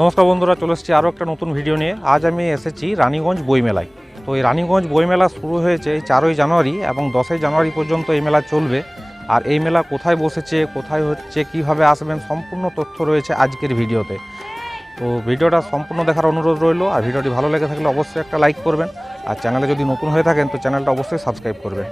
নমস্কার বন্ধুরা, চলে এসেছি আরও একটা নতুন ভিডিও নিয়ে। আজ আমি এসেছি রানীগঞ্জ বইমেলায়। তো এই রানীগঞ্জ বইমেলা শুরু হয়েছে চারই জানুয়ারি এবং দশই জানুয়ারি পর্যন্ত এই মেলা চলবে। আর এই মেলা কোথায় বসেছে, কোথায় হচ্ছে, কীভাবে আসবেন, সম্পূর্ণ তথ্য রয়েছে আজকের ভিডিওতে। তো ভিডিওটা সম্পূর্ণ দেখার অনুরোধ রইল, আর ভিডিওটি ভালো লেগে থাকলে অবশ্যই একটা লাইক করবেন। আর চ্যানেলে যদি নতুন হয়ে থাকেন, তো চ্যানেলটা অবশ্যই সাবস্ক্রাইব করবেন।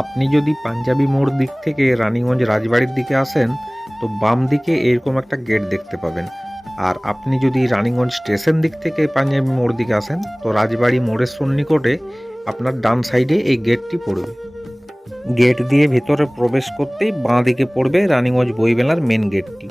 আপনি যদি পাঞ্জাবি মোড় দিক থেকে রানীগঞ্জ রাজবাড়ির দিকে আসেন, তো বাম দিকে এরকম একটা গেট দেখতে পাবেন। আর আপনি যদি রানিগঞ্জ স্টেশন দিক থেকে পাঞ্জাবি মোড় দিকে আসেন, তো রাজবাড়ি মোড়ের সন্নিকটে আপনার ডান সাইডে এই গেটটি পড়বে। গেট দিয়ে ভেতরে প্রবেশ করতেই বাঁ দিকে পড়বে রানীগঞ্জ বইমেলার মেন গেটটি।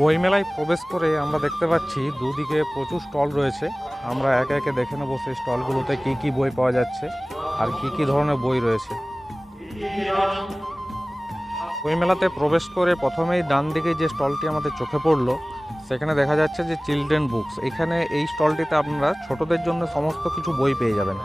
বইমেলায় প্রবেশ করে আমরা দেখতে পাচ্ছি দুদিকে প্রচুর স্টল রয়েছে। আমরা একে একে দেখে নেব সেই স্টলগুলোতে কী কী বই পাওয়া যাচ্ছে আর কী কী ধরনের বই রয়েছে। বইমেলাতে প্রবেশ করে প্রথমেই ডান দিকে যে স্টলটি আমাদের চোখে পড়ল, সেখানে দেখা যাচ্ছে যে চিলড্রেন বুকস। এখানে এই স্টলটিতে আপনারা ছোটদের জন্য সমস্ত কিছু বই পেয়ে যাবেন।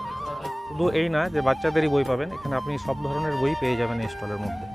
শুধু এই না যে বাচ্চাদেরই বই পাবেন, এখানে আপনি সব ধরনের বই পেয়ে যাবেন এই স্টলের মধ্যে।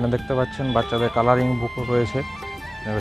এখানে দেখতে পাচ্ছেন বাচ্চাদের কালারিং বুকও রয়েছে।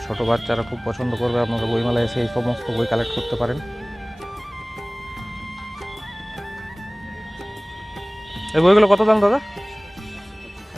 ছোটো বাচ্চারা খুব পছন্দ করবে আপনারা বইমেলায় এসে এই সমস্ত বই কালেক্ট করতে পারেন। এই বইগুলো কত দাম দাদা?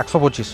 একশো পঁচিশ।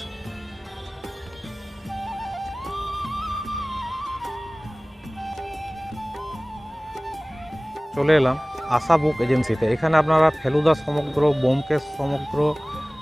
চলে এলাম। আশা বুক এজেন্সিতে। এখানে আপনারা ফেলুদা সমগ্র বোমকেশ সমগ্র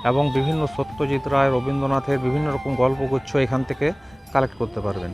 এবং বিভিন্ন সত্যজিৎ রায় রবীন্দ্রনাথের বিভিন্ন রকম গল্পগুচ্ছ এখান থেকে কালেক্ট করতে পারবেন।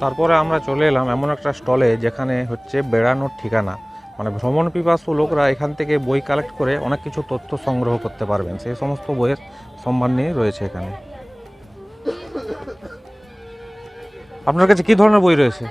তারপরে আমরা চলে এলাম এমন একটা স্টলে যেখানে হচ্ছে বেড়ানোর ঠিকানা। মানে ভ্রমণ পিপাসু লোকরা এখান থেকে বই কালেক্ট করে অনেক কিছু তথ্য সংগ্রহ করতে পারবেন। সেই সমস্ত বইয়ের সম্মান নিয়ে রয়েছে এখানে। আপনার কাছে কি ধরনের বই রয়েছে?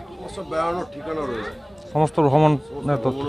বেড়ানোর ঠিকানা রয়েছে। সমস্ত ভ্রমণের তথ্য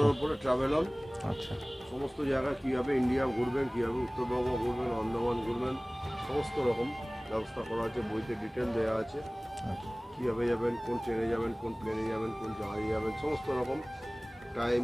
আচ্ছা। সমস্ত জায়গায় কীভাবে ইন্ডিয়া ঘুরবেন কীভাবে উত্তরবঙ্গ ঘুরবেন আন্দামান ঘুরবেন সমস্ত রকম। ব্যবস্থা করা আছে বইতে ডিটেল দেওয়া আছে। আচ্ছা। কীভাবে যাবেন কোন ট্রেনে যাবেন কোন প্লেনে যাবেন কোন জাহাজে যাবেন সমস্ত রকম টাইম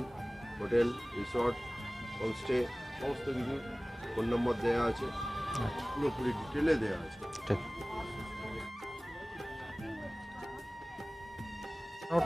হোটেল রিসর্ট হোমস্টে সমস্ত কিছু ফোন নম্বর দেওয়া আছে। পুরোপুরি ডিটেলে দেওয়া আছে। ঠিক।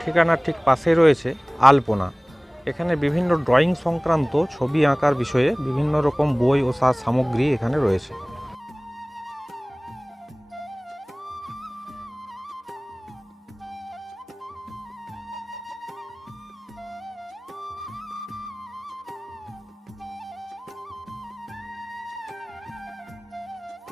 ঠিকানার ঠিক পাশেই রয়েছে আলপনা। এখানে বিভিন্ন ড্রয়িং সংক্রান্ত ছবি আঁকার বিষয়ে বিভিন্ন রকম বই ও সাজ সামগ্রী এখানে রয়েছে।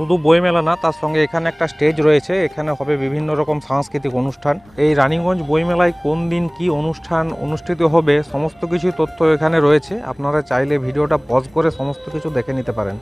শুধু বইমেলা না, তার সঙ্গে এখানে একটা স্টেজ রয়েছে। এখানে হবে বিভিন্ন রকম সাংস্কৃতিক অনুষ্ঠান। এই রানীগঞ্জ বইমেলায় কোন দিন কি অনুষ্ঠান অনুষ্ঠিত হবে, সমস্ত কিছু তথ্য এখানে রয়েছে। আপনারা চাইলে ভিডিওটা পজ করে সমস্ত কিছু দেখে নিতে পারেন।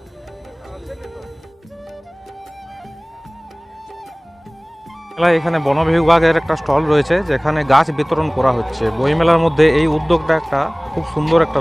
এখানে বন বিভাগের একটা স্টল রয়েছে, যেখানে গাছ বিতরণ করা হচ্ছে। বইমেলার মধ্যে এই উদ্যোগটা একটা খুব সুন্দর একটা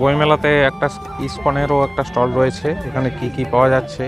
বইমেলাতে একটা ইস্কনেরও একটা স্টল রয়েছে। এখানে কি কি পাওয়া যাচ্ছে,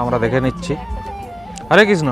আমরা দেখে নিচ্ছি। হরে কৃষ্ণ।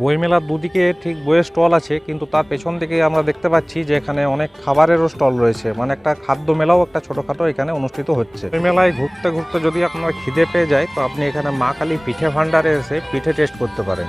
বইমেলার দুদিকে ঠিক বইয়ের স্টল আছে, কিন্তু তার পেছন দিকে আমরা দেখতে পাচ্ছি যে এখানে অনেক খাবারেরও স্টল রয়েছে। মানে একটা খাদ্য মেলাও, একটা ছোটোখাটো এখানে অনুষ্ঠিত হচ্ছে। বই মেলায় ঘুরতে ঘুরতে যদি আপনার খিদে পেয়ে যায়, তো আপনি এখানে মা কালী পিঠে ভাণ্ডারে এসে পিঠে টেস্ট করতে পারেন।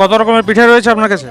কত রকমের পিঠে রয়েছে আপনার কাছে?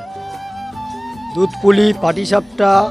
দুধ পুলি পাটিসাপটা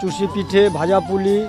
চুষি পিঠে ভাজা পুলি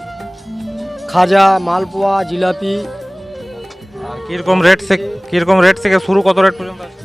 খাজা মালপোয়া জিলাপি। আর কীরকম রেট থেকে কীরকম রেট থেকে শুরু কত রেট পর্যন্ত আছে?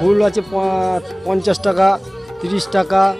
ফুল আছে প- পঞ্চাশ টাকা তিরিশ টাকা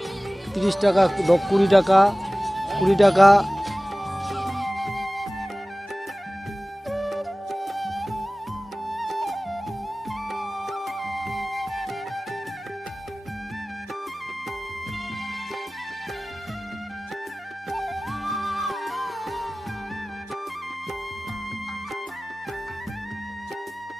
তিরিশ টাকা দ- কুড়ি টাকা কুড়ি টাকা।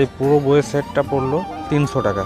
এই পুরো বইয়ের সেটটা পড়ল তিনশো টাকা।